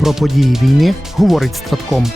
Про події війни говорить Стратком.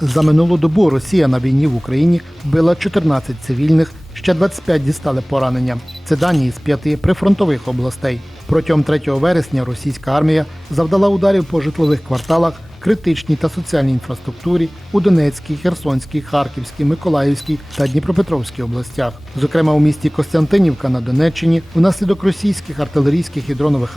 За минулу добу Росія на війні в Україні вбила 14 цивільних, ще 25 дістали поранення. Це дані із п'яти прифронтових областей. Протягом 3 вересня російська армія завдала ударів по житлових кварталах, критичній та соціальній інфраструктурі у Донецькій, Херсонській, Харківській, Миколаївській та Дніпропетровській областях. Зокрема, у місті Костянтинівка на Донеччині внаслідок російських артилерійських і дронових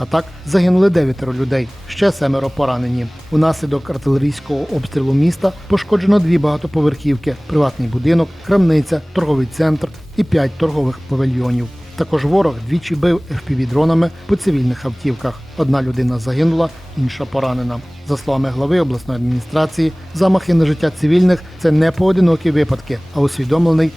атак загинули дев'ятеро людей, ще семеро поранені. Унаслідок артилерійського обстрілу міста пошкоджено дві багатоповерхівки, приватний будинок, крамниця, торговий центр і п'ять торгових павільйонів. Також ворог двічі бив FPV-дронами по цивільних автівках. Одна людина загинула, інша поранена. За словами глави обласної адміністрації, замахи на життя цивільних це не поодинокі випадки, а усвідомлений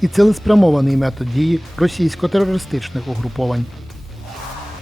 і цілеспрямований метод дії російсько-терористичних угруповань.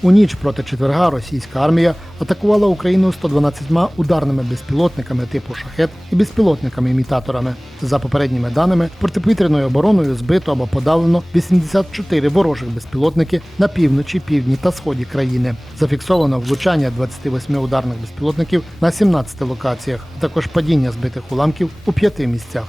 У ніч проти четверга російська армія атакувала Україну 112 ударними безпілотниками типу шахет і безпілотниками-імітаторами. За попередніми даними, протиповітряною обороною збито або подавлено 84 ворожих безпілотники на півночі, півдні та сході країни. Зафіксовано влучання 28 ударних безпілотників на 17 локаціях, а також падіння збитих уламків у п'яти місцях.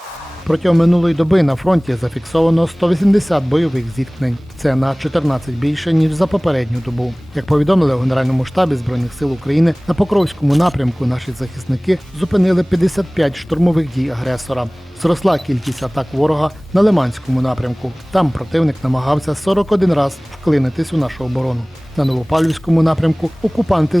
Протягом минулої доби на фронті зафіксовано 180 бойових зіткнень. Це на 14 більше ніж за попередню добу. Як повідомили у Генеральному штабі збройних сил України, на Покровському напрямку наші захисники зупинили 55 штурмових дій агресора. Зросла кількість атак ворога на Лиманському напрямку. Там противник намагався 41 раз вклинитись у нашу оборону. На Новопавлівському напрямку окупанти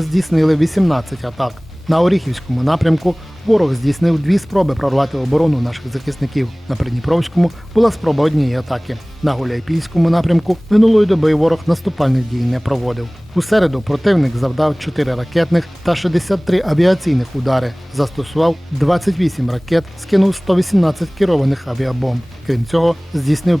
здійснили 18 атак. На Оріхівському напрямку ворог здійснив дві спроби прорвати оборону наших захисників. На Придніпровському була спроба однієї атаки. На Гуляйпільському напрямку минулої доби ворог наступальних дій не проводив. У середу противник завдав 4 ракетних та 63 авіаційних удари, застосував 28 ракет, скинув 118 керованих авіабомб. Крім цього, здійснив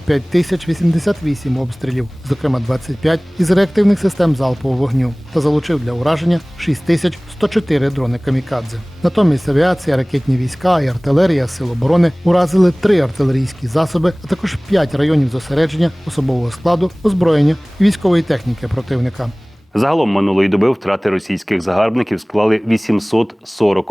5088 обстрілів, зокрема 25 із реактивних систем залпового вогню, та залучив для ураження 6104 дрони камікадзе. Натомість авіація, ракетні війська і артилерія Сил оборони уразили три артилерійські засоби, а також п'ять районів зосередження особового складу, озброєння і військової техніки противника. Загалом минулої доби втрати російських загарбників склали 840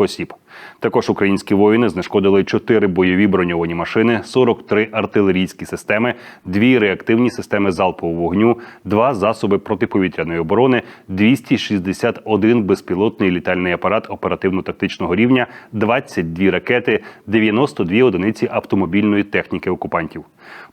осіб. Також українські воїни знешкодили 4 бойові броньовані машини, 43 артилерійські системи, 2 реактивні системи залпового вогню, 2 засоби протиповітряної оборони, 261 безпілотний літальний апарат оперативно-тактичного рівня, 22 ракети, 92 одиниці автомобільної техніки окупантів.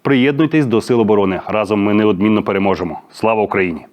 Приєднуйтесь до сил оборони. Разом ми неодмінно переможемо. Слава Україні!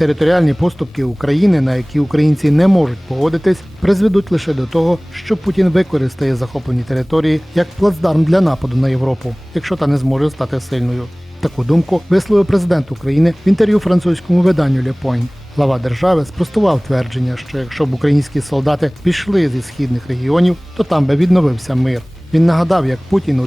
Територіальні поступки України, на які українці не можуть погодитись, призведуть лише до того, що Путін використає захоплені території як плацдарм для нападу на Європу, якщо та не зможе стати сильною. Таку думку висловив президент України в інтерв'ю французькому виданню Point. Глава держави спростував твердження, що якщо б українські солдати пішли зі східних регіонів, то там би відновився мир. Він нагадав, як Путін у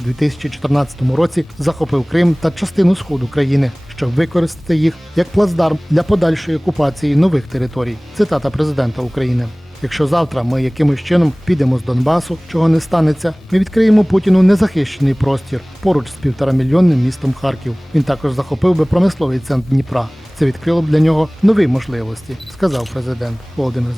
2014 році захопив Крим та частину сходу країни, щоб використати їх як плацдарм для подальшої окупації нових територій. Цитата президента України. Якщо завтра ми якимось чином підемо з Донбасу, чого не станеться, ми відкриємо Путіну незахищений простір поруч з півторамільйонним містом Харків. Він також захопив би промисловий центр Дніпра. Це відкрило б для нього нові можливості, сказав президент. Володимир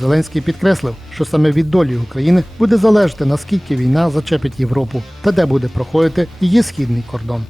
Зеленський підкреслив, що саме від долі України буде залежати наскільки війна зачепить Європу та де буде проходити її східний кордон.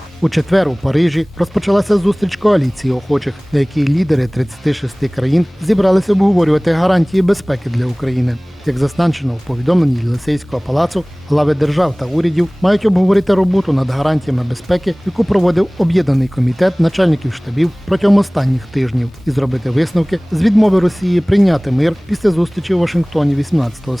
У четвер у Парижі розпочалася зустріч коаліції охочих, на якій лідери 36 країн зібралися обговорювати гарантії безпеки для України. Як зазначено у повідомленні Єлисейського палацу, глави держав та урядів мають обговорити роботу над гарантіями безпеки, яку проводив об'єднаний комітет начальників штабів протягом останніх тижнів, і зробити висновки з відмови Росії прийняти мир після зустрічі у Вашингтоні 18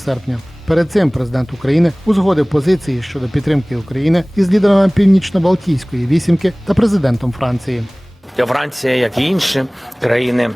серпня. Перед цим президент України узгодив позиції щодо підтримки України із лідерами Північно-Балтійської вісімки та президентом Франції. Франція, як і інші країни,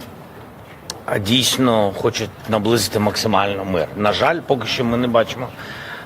дійсно хочуть наблизити максимально мир. На жаль, поки що ми не бачимо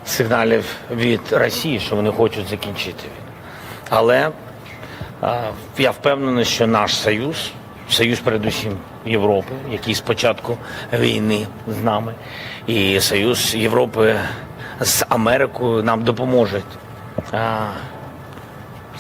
сигналів від Росії, що вони хочуть закінчити війну. Але я впевнений, що наш союз, союз передусім Європи, який з початку війни з нами, і союз Європи з Америкою нам допоможуть. а,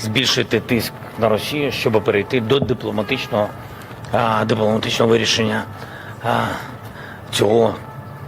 збільшити тиск на Росію, щоб перейти до дипломатичного, а, дипломатичного вирішення а, цього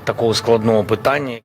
такого складного питання.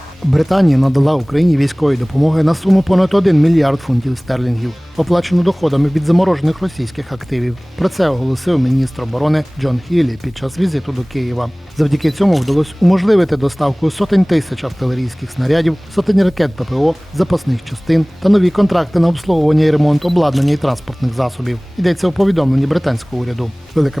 Британія надала Україні військової допомоги на суму понад 1 мільярд фунтів стерлінгів, оплачену доходами від заморожених російських активів. Про це оголосив міністр оборони Джон Хіллі під час візиту до Києва. Завдяки цьому вдалося уможливити доставку сотень тисяч артилерійських снарядів, сотень ракет ППО, запасних частин та нові контракти на обслуговування і ремонт обладнання і транспортних засобів. Йдеться у повідомленні британського уряду. Велика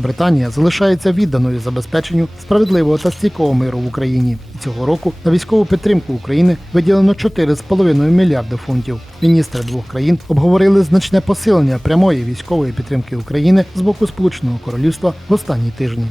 Британія залишається відданою забезпеченню справедливого та стійкого миру в Україні. І цього року на військову підтримку України виділено 4,5 мільярди фунтів. Міністри двох країн обговорили значне посилення прямої військової підтримки України з боку Сполученого Королівства в останні тижні.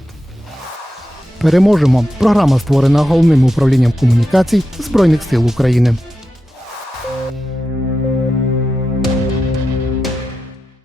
Переможемо. Програма створена головним управлінням комунікацій Збройних сил України.